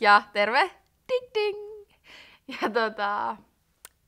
Ja terve! Ding ding! Ja tota,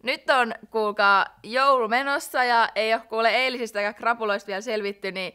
nyt on kuulkaa joulu menossa ja ei ole kuule eilisistä krapuloista vielä selvitty, niin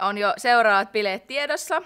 on jo seuraavat bileet tiedossa.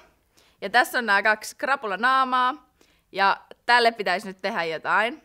Ja tässä on nämä kaksi krapulanaamaa ja tälle pitäisi nyt tehdä jotain.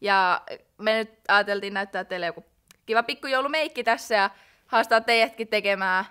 Ja me nyt ajateltiin näyttää teille joku kiva pikkujoulumeikki tässä ja haastaa teidätkin tekemään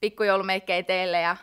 pikkujoulumeikkejä teille ja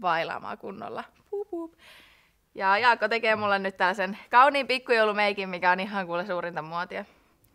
vailaamaan kunnolla. Pup, pup. Ja Jaakko tekee mulle nyt tällaisen kauniin pikkujoulumeikin, mikä on ihan kuule suurinta muotia.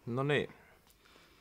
No niin,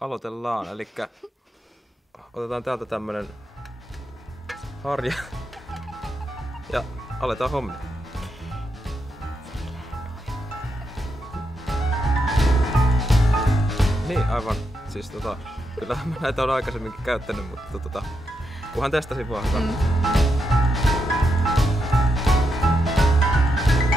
aloitellaan. Eli otetaan täältä tämmönen harja ja aletaan hommia. Niin, aivan. Siis tota, kyllä mä näitä on aikaisemminkin käyttänyt, mutta tota, kunhan testasin vaan. Mm.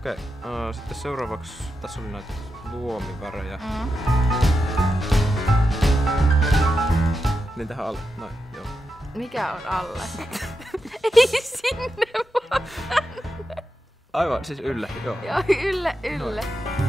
Okei. Okay. Uh, sitten seuraavaksi, tässä oli näitä luomivärejä. Mm. Niin tähän alle, noin, joo. Mikä on alle? Ei sinne vaan Aivan, siis ylle, joo. Joo, ylle, ylle. Noin.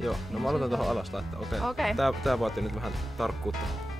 Joo, no mä aloitan tuohon alas laittaa. Okei. Okay. okay. Tää, tää vaatii nyt vähän tarkkuutta.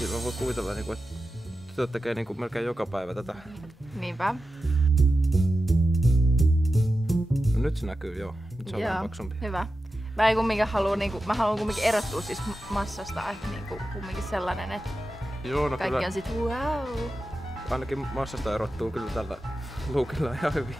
Vitsi, mä voin kuvitella, niinku, että tytöt tekee niinku melkein joka päivä tätä. Niinpä. No nyt se näkyy, joo. Nyt se on joo, vähän paksumpi. Hyvä. Mä en kumminkin halua, niinku, mä haluan kumminkin erottua siis massasta, että niinku, kumminkin sellainen, että joo, no kaikki kyllä. on sit wow ainakin massasta erottuu kyllä tällä luukilla ihan hyvin.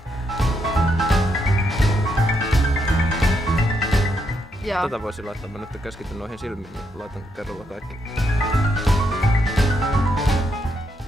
Joo. Tätä voisi laittaa, mä nyt keskityn noihin silmiin, niin laitan kerralla kaikki.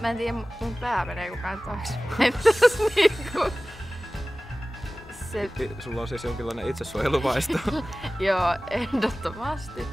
Mä en tiedä, mun pää menee kukaan taaksepäin. niinku... Se... Sulla on siis jonkinlainen itsesuojeluvaisto. Joo, ehdottomasti.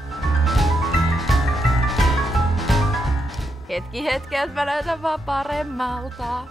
Hetki hetkeltä mä näytän vaan paremmalta.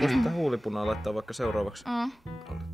Voisi huulipunaa laittaa vaikka seuraavaksi. Mm.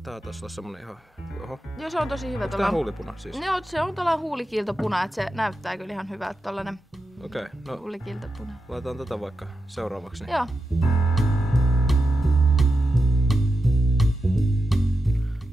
Tää taas olla semmonen ihan... Oho. Joo, se on tosi hyvä. Onko tää huulipuna siis? Joo, se on tällainen huulikiltopuna, että se näyttää kyllä ihan hyvältä tollanen Okei, okay, no huulikiltopuna. Laitetaan tätä vaikka seuraavaksi. Niin. Joo.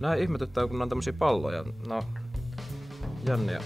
Nää ihmetyttää, kun on tämmösiä palloja. No, jänniä.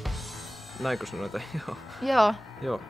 Näinkö sun noita? Joo. Joo. Joo.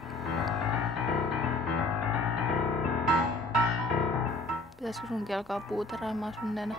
Pitäisikö sunkin alkaa puuteraamaan sun nenä?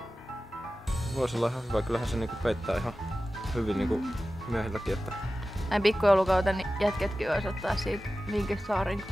Voisi olla ihan hyvä. Kyllähän se niinku peittää ihan hyvin niinku mm. miehilläkin. Että... Näin pikkujoulukauten niin jätketkin vois ottaa siitä vinkistä saarin.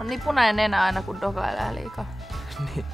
On niin punainen nenä aina kun dokailee liikaa. niin.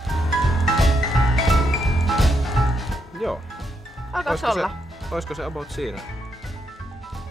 Joo. Alkaas olla. Se, olisiko se about siinä?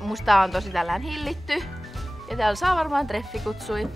musta on tosi tällään hillitty. Ja täällä saa varmaan treffikutsui.